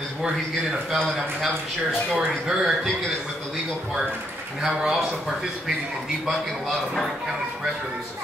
is where he's getting a felon and we have him share a story. He's very articulate with the legal part and how we're also participating in debunking a lot of Morton County's press releases.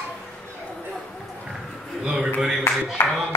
Hello, everybody. My name is Sean.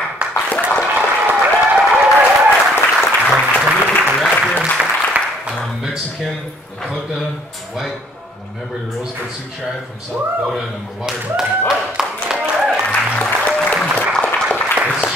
I'm Mexican, Lakota, white. I'm a member of the Rosebud Sioux tribe from South Dakota, and I'm a water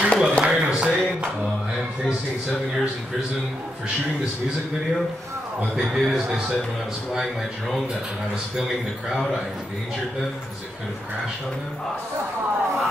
true what Myron was saying. Uh, I am facing seven years in prison for shooting this music video. What they did is they said when I was flying my drone that when I was filming the crowd, I endangered them because it could have crashed on them.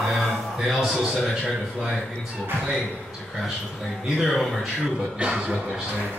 And they also said I tried to fly into a plane to crash the plane. Neither of them are true, but this is what they're saying.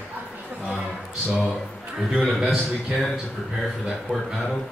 Um, so we're doing the best we can to prepare for that court battle.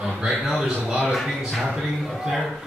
Um, right now, there's a lot of things happening up there.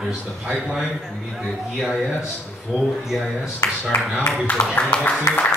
There's the pipeline. We need the EIS, the full EIS, to start now before gets.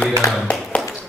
We need um,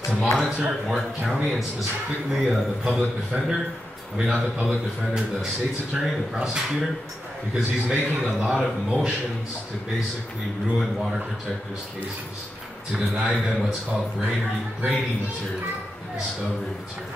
to monitor Morton County and specifically uh, the public defender. I mean, not the public defender, the state's attorney, the prosecutor, because he's making a lot of motions to basically ruin water protectors' cases, to deny them what's called Brady, Brady material, the discovery material.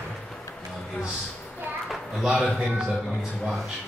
Uh, a lot of things that we need to watch.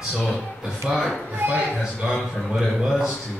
So the fight, the fight has gone from what it was to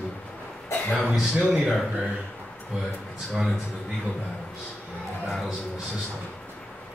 now we still need our prayer, but it's gone into the legal battles the battles in the system.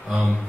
Um,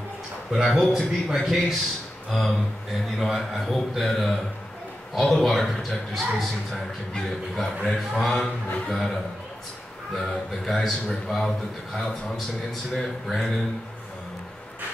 but I hope to beat my case, um, and you know, I, I hope that uh, all the water protectors facing time can beat it. We've got Red Fawn, we've got uh, the, the guys who were involved with the Kyle Thompson incident, Brandon,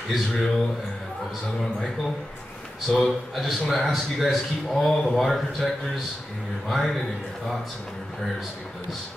Israel, and what was the other one, Michael? So I just want to ask you guys keep all the water protectors in your mind and in your thoughts and in your prayers because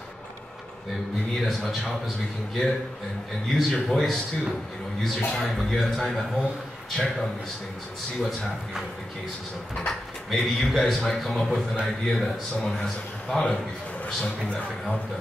we need as much help as we can get, and, and use your voice too. You know, use your time when you have time at home. Check on these things and see what's happening with the cases up there. Maybe you guys might come up with an idea that someone hasn't thought of before, or something that can help them.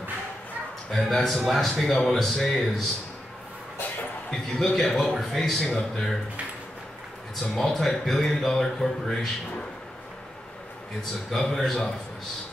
And that's the last thing I want to say is, if you look at what we're facing up there, it's a multi-billion dollar corporation. It's a governor's office.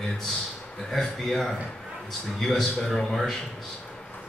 It's the FBI. It's the U.S. Federal Marshals.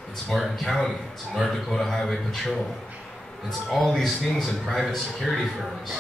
It's Morton County. It's North Dakota Highway Patrol. It's all these things in private security firms.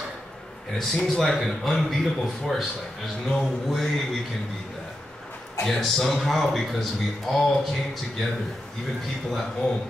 And it seems like an unbeatable force. Like there's no way we can beat that. Yet somehow, because we all came together, even people at home,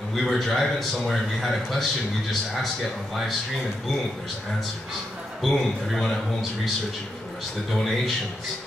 when we were driving somewhere and we had a question, we just asked it on live stream and boom, there's answers. Boom, everyone at home's researching for us. The donations.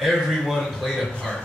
Everyone played a part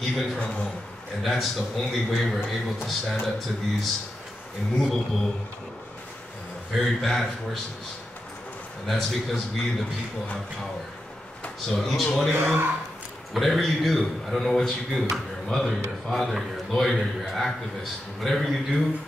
even from home. And that's the only way we're able to stand up to these immovable, uh, very bad forces. And that's because we, the people, have power. So each one of you, whatever you do, I don't know what you do. You're a mother, you're a father, you're a lawyer, you're an activist. Whatever you do,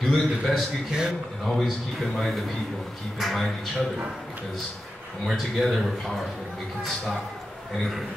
do it the best you can, and always keep in mind the people and keep in mind each other. Because when we're together, we're powerful. We can stop anything.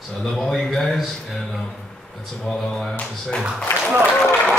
So I love all you guys, and um, that's about all I have to say.